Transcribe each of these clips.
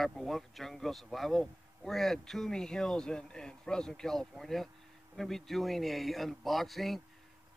Sniper 1 from Jungle Survival. We're at Toomey Hills in, in Fresno, California. We're going to be doing a unboxing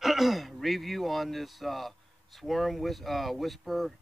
review on this uh, Swarm Whis uh, Whisper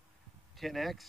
10X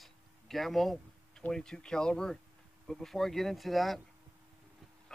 Gamo 22 caliber. But before I get into that,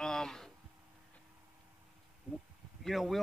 um, you know, we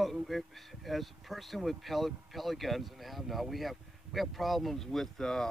as a person with pellet pellet guns and have now, we have we have problems with uh,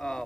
uh,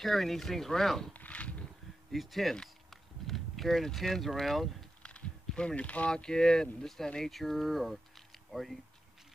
carrying these things around. These tins, carrying the tins around, put them in your pocket and this that nature, or or you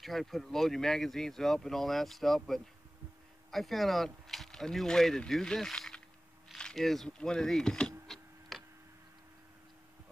try to put load your magazines up and all that stuff. But I found out a new way to do this is one of these.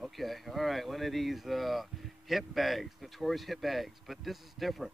Okay, all right, one of these uh, hip bags, notorious hip bags, but this is different.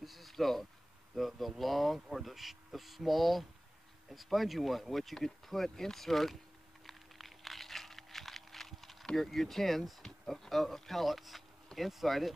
This is the the, the long or the, the small and spongy one, what you could put, insert your, your tins of, of, of pellets inside it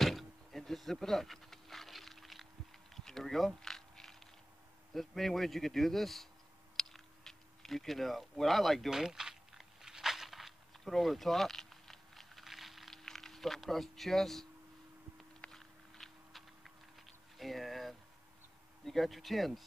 and just zip it up. There we go. There's many ways you could do this. You can, uh, what I like doing, put it over the top, stuff across the chest, and you got your tins.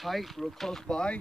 Tight, real close by.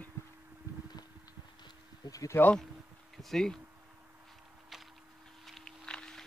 As you can tell, you can see.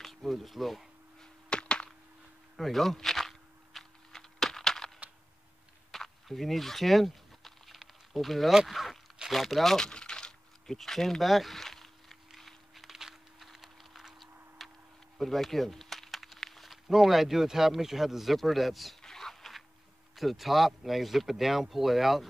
Just move this little. There we go. If you need your tin, open it up, drop it out, get your tin back, put it back in. Normally I do a tap, make sure I have the zipper that's to the top and I zip it down, pull it out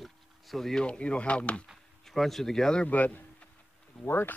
so that you don't you don't have them scrunched together, but it works.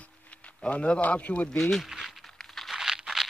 Another option would be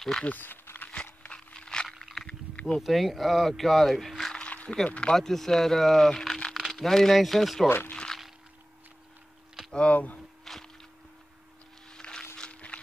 with this little thing. Oh God, I think I bought this at a uh, 99 cent store. Um,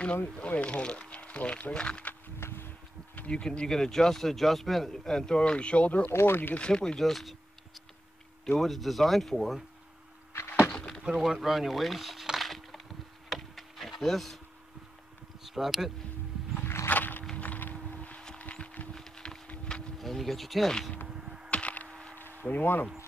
you know, wait, hold it, hold on a second you can you can adjust the adjustment and throw it over your shoulder, or you can simply just do what it's designed for. Put it around your waist, like this. Strap it, and you get your tins when you want them.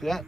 See that?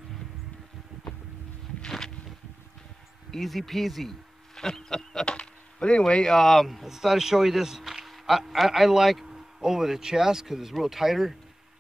Easy peasy. But anyway, um, I thought to show you this. I, I, I like over the chest because it's real tighter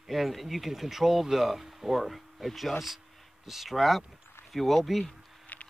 and you can control the or adjust the strap if you will be.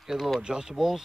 Get a little adjustables,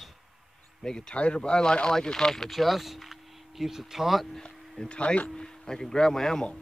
make it tighter. But I like I like it across my chest. Keeps it taut and tight. I can grab my ammo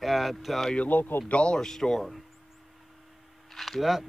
at uh, your local dollar store. See that?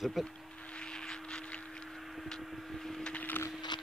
Zip it.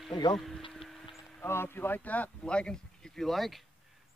There you go. Uh, if you like that, like and if you like,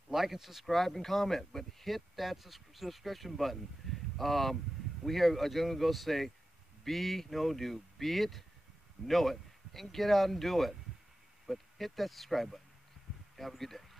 like and subscribe and comment. But hit that subscription button. Um, we here a jungle ghost say, "Be no do, be it, know it, and get out and do it." But hit that subscribe button. Have a good day.